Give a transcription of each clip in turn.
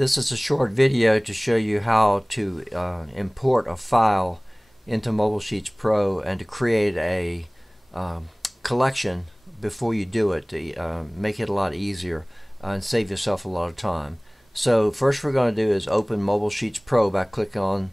This is a short video to show you how to uh, import a file into Mobile Sheets Pro and to create a um, collection before you do it to uh, make it a lot easier and save yourself a lot of time. So first we're going to do is open Mobile Sheets Pro by clicking on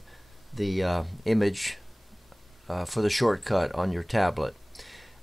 the uh, image uh, for the shortcut on your tablet.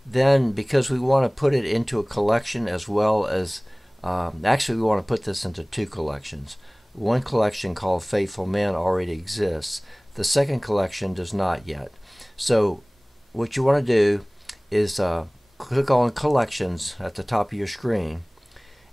Then because we want to put it into a collection as well as um, actually we want to put this into two collections. One collection called Faithful Men already exists. The second collection does not yet. So what you want to do is uh, click on collections at the top of your screen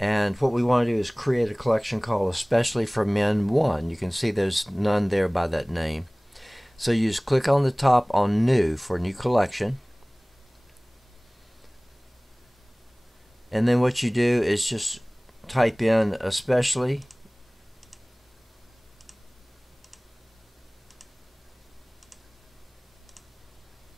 and what we want to do is create a collection called especially for men 1 you can see there's none there by that name so you just click on the top on new for new collection and then what you do is just type in especially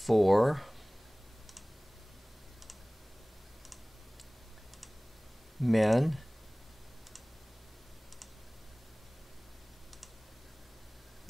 for men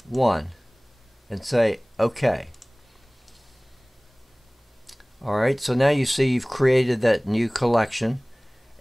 one and say OK. Alright, so now you see you've created that new collection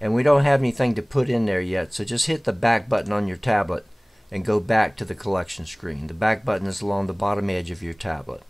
and we don't have anything to put in there yet so just hit the back button on your tablet and go back to the collection screen. The back button is along the bottom edge of your tablet.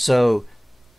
So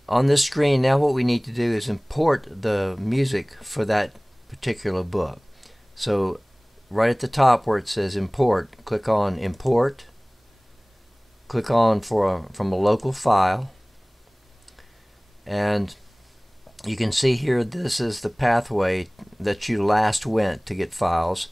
on this screen now what we need to do is import the music for that particular book. So right at the top where it says import, click on import, click on for a, from a local file. And you can see here this is the pathway that you last went to get files.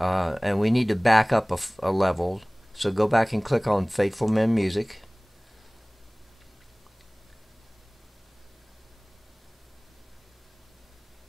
Uh, and we need to back up a, a level. So go back and click on Faithful Men Music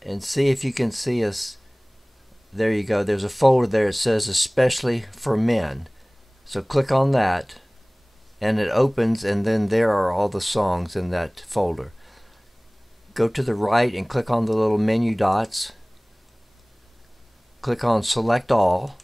and see if you can see us. There you go. There's a folder there. It says especially for men. So click on that and it opens and then there are all the songs in that folder. Go to the right and click on the little menu dots. Click on select all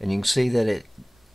and you can see that it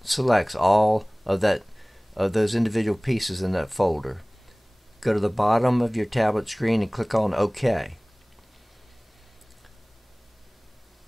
selects all of that of those individual pieces in that folder. Go to the bottom of your tablet screen and click on OK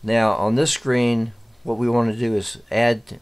now on this screen what we want to do is add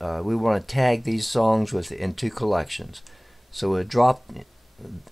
uh, we want to tag these songs with in two collections. So we'll drop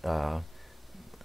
uh,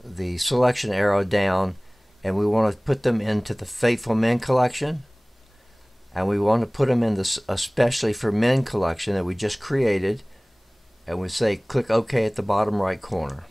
the selection arrow down and we want to put them into the Faithful Men collection and we want to put them in the especially for men collection that we just created and we say click OK at the bottom right corner.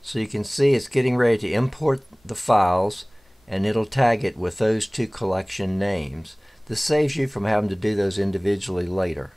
So you can see it's getting ready to import the files and it'll tag it with those two collection names. This saves you from having to do those individually later.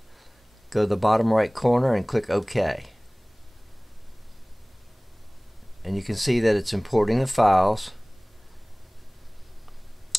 Go to the bottom right corner and click OK. And you can see that it's importing the files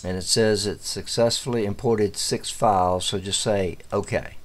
and it says it successfully imported six files so just say OK.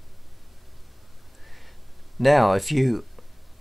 Now if you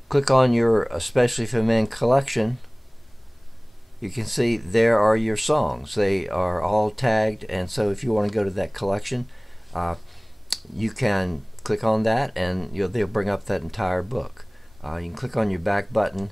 click on your especially for men collection you can see there are your songs. They are all tagged and so if you want to go to that collection uh, you can click on that and you'll they'll bring up that entire book. Uh, you can click on your back button.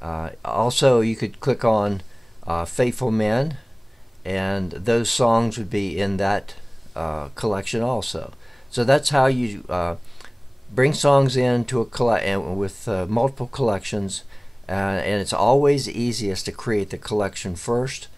Uh, also you could click on uh, Faithful Men and those songs would be in that uh, collection also. So that's how you uh, bring songs into a collection with multiple collections uh, and it's always easiest to create the collection first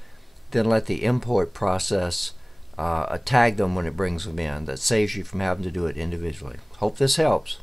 then let the import process uh, tag them when it brings them in. That saves you from having to do it individually. Hope this helps